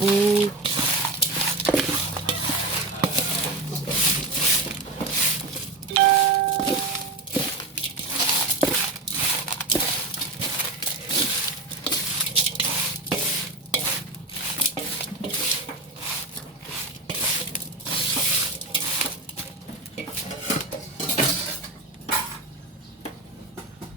ตั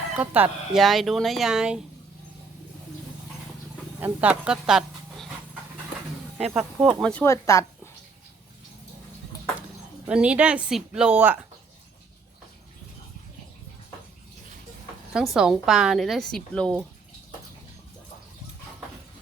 ดก็ตัดยายดูนะยาย อันตัดก็ตัด ให้พักพวกมาช่วยตัด วันนี้ได้สิบโลอะทั้งสองปลาเนี่ยได้สิบโล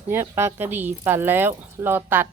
เนี่ยปลากระดีตัดแล้วรอตัด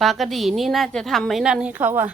ปลากระดีนี่น่าจะทำไอ้นั่นให้เขาอะ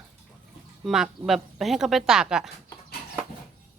หมักแบบให้เขาไปตากอะ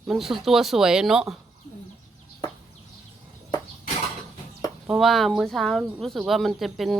มันสุดตัวสวยเนาะเพ ราะว่ามื้อเช้ารู้สึกว่ามันจะเป็น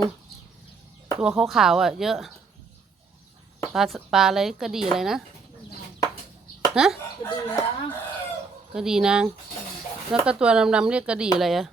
ตัวขาวๆอะ เยอะ ปลาปลาอะไรกระดีอะไรนะฮะจะดีนะกระดีนาง แล้วก็ตัวดำๆเรียกกระดีอะไรอะ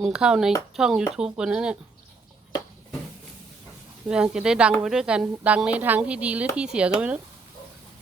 มึงเข้าในช่อง YouTube กันนะเนี่ยเรื่องจะได้ดังไปด้วยกัน ดังในทางที่ดีหรือที่เสียก็ไม่รู้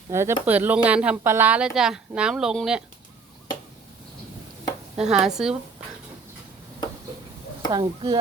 เดี๋ยวจะเปิดโรงงานทำปลาร้าแล้วจ้ะ น้ำลงเนี่ย จะหาซื้อ สั่งเกลือ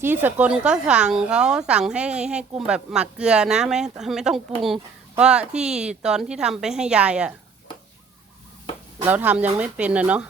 ที่สกลก็สั่งเขาสั่งให้ให้กลุ่มแบบหมักเกลือนะไม่ไม่ต้องปรุง เพราะที่ตอนที่ทำไปให้ยายอะ่ะ เราทำยังไม่เป็นนะเนาะ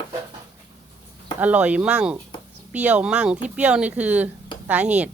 อร่อยมั่ง เปรี้ยวมั่งที่เปรี้ยวนี่คือสาเหตุ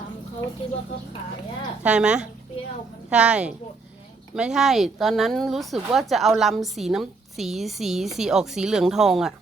ลำเขาที่ว่าเขาขายอะใช่ไหมมันเปรี้ยวมันใช่บดไงไม่ใช่ ตอนนั้นรู้สึกว่าจะเอาลำสีน้ำ สีสีสีออกสีเหลืองทองอะ่ะ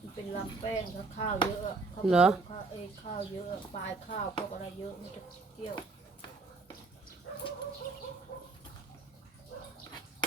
มันเป็นลำแป้งกับข้าวเยอะอะข้าวเหรอ ข้าวเอ้ยข้าวเยอะอะปลายข้าวพวกอะไรเยอะมันจะเปรี้ยว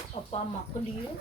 เอาปลาหมักก็ดีนะ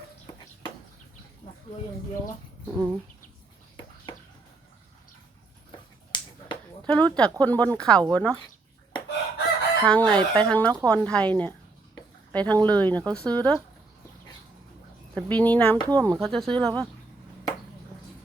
หมักเกลืออย่างเดียวอะอืมถ้ารู้จักคนบนเขาอะเนาะทางไหนไปทางนครไทยเนี่ย ไปทางเลยเนี่ยเขาซื้อเด้อ แต่ปีนี้น้ำท่วมเหมือนเขาจะซื้อแล้วปะ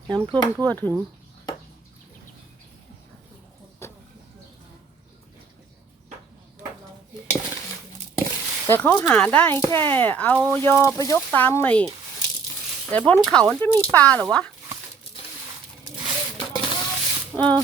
น้ำท่วมทั่วถึง แต่เขาหาได้แค่ เอายอไปยกตามไอ้แต่บนเขามันจะมีปลาเหรอวะ เออ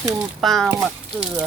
คือปลาหมักเกลือ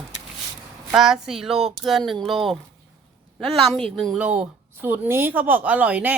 ปลาสี่โลเกลือหนึ่งโล แล้วลำอีกหนึ่งโล สูตรนี้เขาบอกอร่อยแน่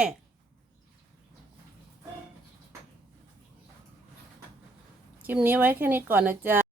คลิปนี้ไว้แค่นี้ก่อนนะจ๊ะ